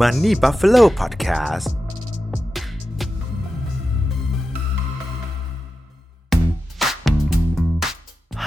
Money Buffalo Podcast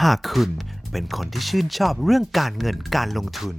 หากคุณเป็นคนที่ชื่นชอบเรื่องการเงินการลงทุน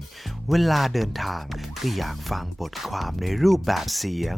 เวลาเดินทางก็อยากฟังบทความในรูปแบบเสียง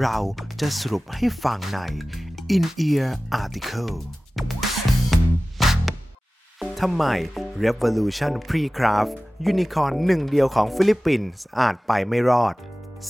เราจะสรุปให้ฟังใน In Ear Article ทำไม Revolution Pre-Craft ยูนิคอร์นหนึ่งเดียวของฟิลิปปินส์อาจไปไม่รอด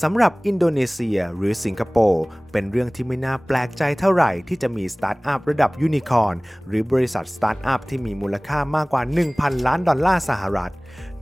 สำหรับอินโดนีเซียหรือสิงคโปร์เป็นเรื่องที่ไม่น่าแปลกใจเท่าไหร่ที่จะมีสตาร์ทอัพระดับยูนิคอร์นหรือบริษัทสตาร์ทอัพที่มีมูลค่ามากกว่า 1,000 ล้านดอลลาร์สหรัฐ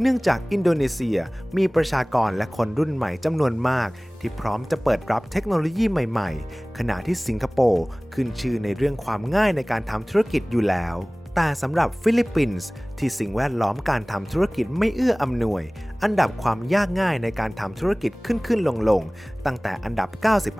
เนื่องจากอินโดนีเซียมีประชากรและคนรุ่นใหม่จำนวนมาก ที่พร้อมจะเปิดรับเทคโนโลยีใหม่ๆ ขณะที่สิงคโปร์ขึ้นชื่อในเรื่องความง่ายในการทำธุรกิจอยู่แล้วแต่สำหรับฟิลิปปินส์ที่สิ่งแวดล้อมการทำธุรกิจไม่เอื้ออำนวย อันดับความยากง่ายในการทำธุรกิจขึ้นขึ้นลงลงตั้งแต่อันดับ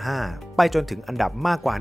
95 ไปจนถึงอันดับมากกว่า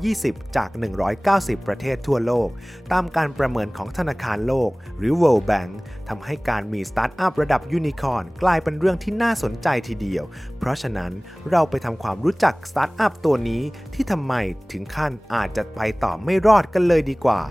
120 จาก 190 ประเทศทั่วโลก ตามการประเมินของธนาคารโลก หรือ World Bank ทำให้การมีสตาร์ทอัพระดับยูนิคอร์นกลายเป็นเรื่องที่น่าสนใจทีเดียว เพราะฉะนั้นเราไปทำความรู้จักสตาร์ทอัพตัวนี้ที่ทำไมถึงขั้นอาจจะไปต่อไม่รอดกันเลยดีกว่า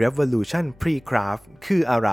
Revolution Precraft คืออะไร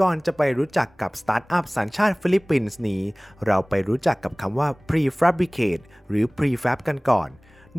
ก่อนจะไปรู้จักกับสตาร์ทอัพสัญชาติฟิลิปปินส์นี้ เราไปรู้จักกับคำว่า Prefabricate หรือ Prefab กันก่อน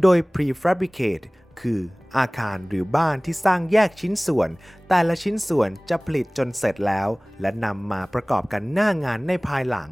โดย Prefabricate คืออาคารหรือบ้านที่สร้างแยกชิ้นส่วน แต่ละชิ้นส่วนจะผลิตจนเสร็จแล้ว และนำมาประกอบกันหน้างานในภายหลัง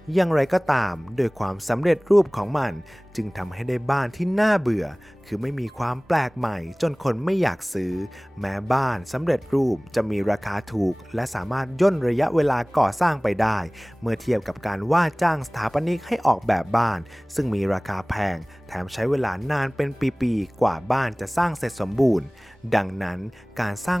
อย่างไรก็ตาม โดยความสำเร็จรูปของมัน จึงทำให้ได้บ้านที่น่าเบื่อ คือไม่มีความแปลกใหม่ จนคนไม่อยากซื้อ แม้บ้านสำเร็จรูปจะมีราคาถูก และสามารถย่นระยะเวลาก่อสร้างไปได้ เมื่อเทียบกับการว่าจ้างสถาปนิกให้ออกแบบบ้าน ซึ่งมีราคาแพง แถมใช้เวลานานเป็นปีๆกว่าบ้านจะสร้างเสร็จสมบูรณ์ ดังนั้นการสร้าง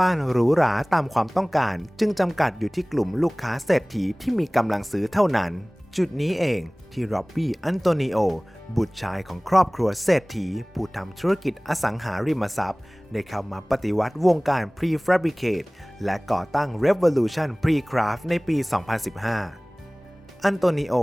บ้านหรูหราตามความต้องการ จึงจำกัดอยู่ที่กลุ่มลูกค้าเศรษฐีที่มีกำลังซื้อเท่านั้น จุดนี้เอง ที่ร็อบบี้อันโตนิโอ บุตรชายของครอบครัวเศรษฐี ผู้ทำธุรกิจอสังหาริมทรัพย์ ได้เข้ามาปฏิวัติวงการ Prefabricate และก่อตั้ง Revolution Precraft ในปี 2015 อันโตนิโอ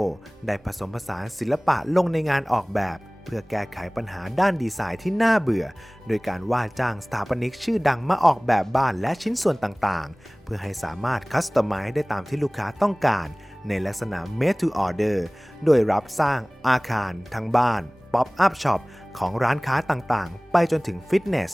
ได้ผสมผสานศิลปะลงในงานออกแบบ เพื่อแก้ไขปัญหาด้านดีไซน์ที่น่าเบื่อ โดยการว่าจ้างสถาปนิกชื่อดังมาออกแบบบ้านและชิ้นส่วนต่างๆ เพื่อให้สามารถ customize ได้ตามที่ลูกค้าต้องการ ในลักษณะ made to order โดยรับสร้างอาคารทั้งบ้าน pop up shop ของร้านค้าต่างๆ ไปจนถึงฟิตเนส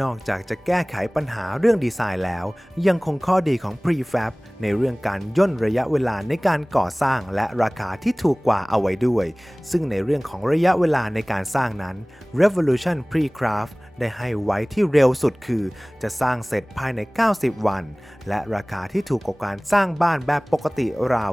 นอกจากจะแก้ไขปัญหาเรื่องดีไซน์แล้ว ยังคงข้อดีของ Prefab ในเรื่องการย่นระยะเวลาในการก่อสร้างและราคาที่ถูกกว่าเอาไว้ด้วย ซึ่งในเรื่องของระยะเวลาในการสร้างนั้น Revolution Precraft ได้ให้ไว้ที่เร็วสุดคือ จะสร้างเสร็จภายใน 90 วัน และราคาที่ถูกกว่าการสร้างบ้านแบบปกติราว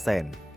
10%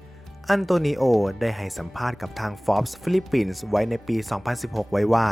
อันโตนิโอได้ให้สัมภาษณ์กับทาง Forbes ฟิลิปปินส์ไว้ในปี 2016 ไว้ว่า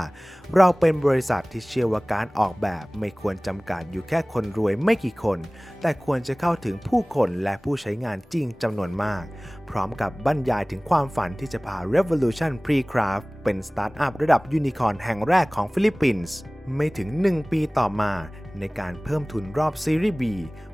เราเป็นบริษัทที่เชื่อว่าการออกแบบไม่ควรจำกัดอยู่แค่คนรวยไม่กี่คน แต่ควรจะเข้าถึงผู้คนและผู้ใช้งานจริงจำนวนมาก พร้อมกับบรรยายถึงความฝันที่จะพา Revolution Precraft เป็นสตาร์ทอัพระดับยูนิคอร์นแห่งแรกของฟิลิปปินส์ไม่ถึง 1 ปีต่อมาในการเพิ่มทุนรอบซีรีส์ B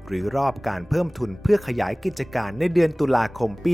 หรือรอบการเพิ่มทุนเพื่อขยายกิจการในเดือนตุลาคมปี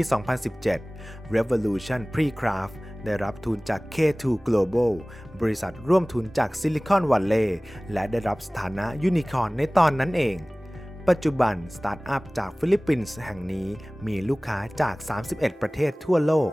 2017 Revolution Precraft ได้รับทุนจาก K2 Global บริษัทร่วมทุนจาก Silicon Valley และได้รับสถานะยูนิคอร์นในตอนนั้นเอง ปัจจุบัน สตาร์ทอัพจากฟิลิปปินส์แห่งนี้มีลูกค้าจาก 31 ประเทศทั่วโลก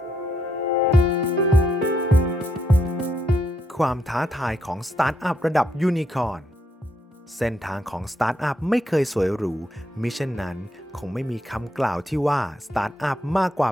ความท้าทายของสตาร์ทอัพระดับยูนิคอร์น เส้นทางของสตาร์ทอัพไม่เคยสวยหรู มิเช่นนั้น คงไม่มีคำกล่าวที่ว่าสตาร์ทอัพมากกว่า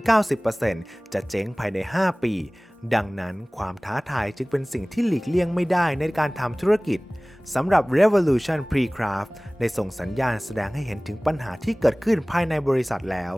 80-90%จะเจ๊งภายใน 5 ปี ดังนั้นความท้าทายจึงเป็นสิ่งที่หลีกเลี่ยงไม่ได้ในการทำธุรกิจสำหรับ Revolution Precraft ได้ส่งสัญญาณแสดงให้เห็นถึงปัญหาที่เกิดขึ้นภายในบริษัทแล้ว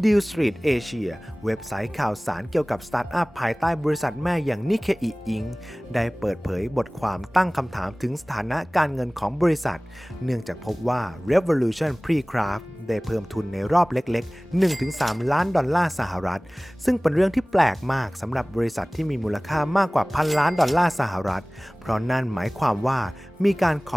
Deal Street Asia เว็บไซต์ข่าวสารเกี่ยวกับสตาร์ทอัพภายใต้บริษัทแม่อย่าง Nikkei Inc. ได้เปิดเผยบทความตั้งคำถามถึงสถานะการเงินของบริษัท เนื่องจากพบว่า Revolution Precraft ได้เพิ่มทุนในรอบเล็กๆ 1-3 ล้านดอลลาร์สหรัฐ ซึ่งเป็นเรื่องที่แปลกมากสำหรับบริษัทที่มีมูลค่ามากกว่าพันล้านดอลลาร์สหรัฐ เพราะนั่นหมายความว่ามีการข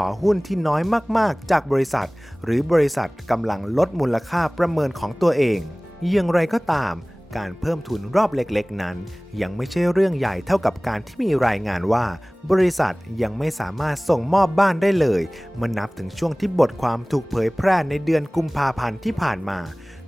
อหุ้นที่น้อยมากๆ จากบริษัท หรือบริษัทกำลังลดมูลค่าประเมินของตัวเอง อย่างไรก็ตาม การเพิ่มทุนรอบเล็กๆ นั้น ยังไม่ใช่เรื่องใหญ่เท่ากับการที่มีรายงานว่า บริษัทยังไม่สามารถส่งมอบบ้านได้เลยเมื่อนับถึงช่วงที่บทความถูกเผยแพร่ในเดือนกุมภาพันธ์ที่ผ่านมา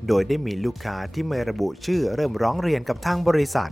โดยได้มีลูกค้าที่ไม่ระบุชื่อเริ่มร้องเรียนกับทางบริษัท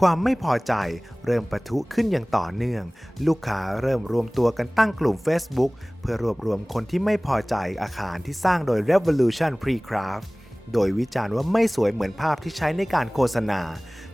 ความไม่พอใจเริ่มปะทุขึ้นอย่างต่อเนื่อง ลูกค้าเริ่มรวมตัวกันตั้งกลุ่ม Facebook เพื่อรวบรวมคนที่ไม่พอใจอาคารที่สร้างโดย Revolution Precraft โดยวิจารณ์ว่าไม่สวยเหมือนภาพที่ใช้ในการโฆษณา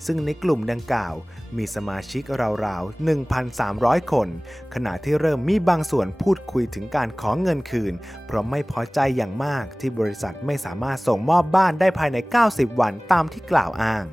ซึ่งในกลุ่มดังกล่าว มีสมาชิกราวๆ 1,300 คน ขณะที่เริ่มมีบางส่วนพูดคุยถึงการขอเงินคืน เพราะไม่พอใจอย่างมากที่บริษัทไม่สามารถส่งมอบบ้านได้ภายใน 90 วันตามที่กล่าวอ้าง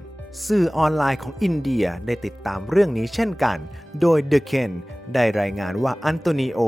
สื่อออนไลน์ของอินเดียได้ติดตามเรื่องนี้เช่นกัน โดย The Ken ได้รายงานว่าอันโตนิโอ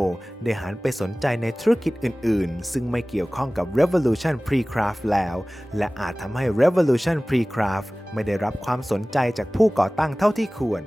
ได้หันไปสนใจในธุรกิจอื่น ๆ ซึ่งไม่เกี่ยวข้องกับ Revolution Precraft แล้ว และอาจทำให้ Revolution Precraft ไม่ได้รับความสนใจจากผู้ก่อตั้งเท่าที่ควร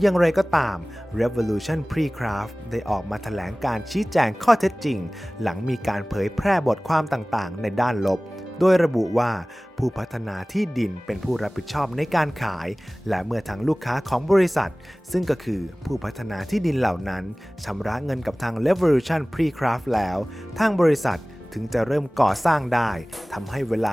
อย่างไรก็ตาม Revolution Precraft ได้ออกมาแถลงการชี้แจงข้อเท็จจริง หลังมีการเผยแพร่บทความต่าง ๆ ในด้านลบ โดยระบุว่าผู้พัฒนาที่ดินเป็นผู้รับผิดชอบในการขาย และเมื่อทางลูกค้าของบริษัท ซึ่งก็คือผู้พัฒนาที่ดินเหล่านั้นชำระเงินกับทาง Revolution Precraft แล้ว ทางบริษัทถึงจะเริ่มก่อสร้างได้ทำให้เวลา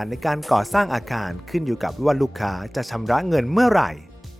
ในการก่อสร้างอาคารขึ้นอยู่กับว่าลูกค้าจะชำระเงินเมื่อไหร่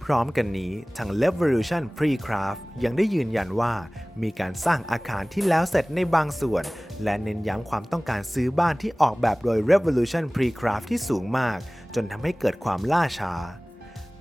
พร้อมกันนี้ ทาง Revolution Precraft ยังได้ยืนยันว่า มีการสร้างอาคารที่แล้วเสร็จในบางส่วน และเน้นย้ำความต้องการซื้อบ้านที่ออกแบบโดย Revolution Precraft ที่สูงมาก จนทำให้เกิดความล่าช้า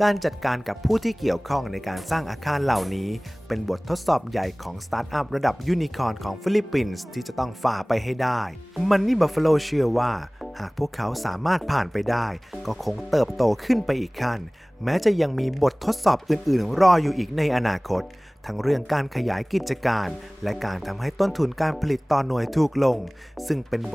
การจัดการกับผู้ที่เกี่ยวข้องในการสร้างอาคารเหล่านี้ เป็นบททดสอบใหญ่ของสตาร์ทอัพระดับยูนิคอร์นของฟิลิปปินส์ที่จะต้องฝ่าไปให้ได้ Money Buffalo เชื่อว่า หากพวกเขาสามารถผ่านไปได้ ก็คงเติบโตขึ้นไปอีกขั้น แม้จะยังมีบททดสอบอื่น ๆ รออยู่อีกในอนาคต ทั้งเรื่องการขยายกิจการ และการทำให้ต้นทุนการผลิตต่อหน่วยถูกลง ซึ่งเป็นบ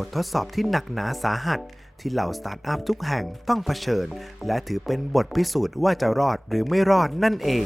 ททดสอบที่หนักหนาสาหัส ที่เหล่าสตาร์ทอัพทุกแห่งต้องเผชิญ และถือเป็นบทพิสูจน์ว่าจะรอดหรือไม่รอดนั่นเอง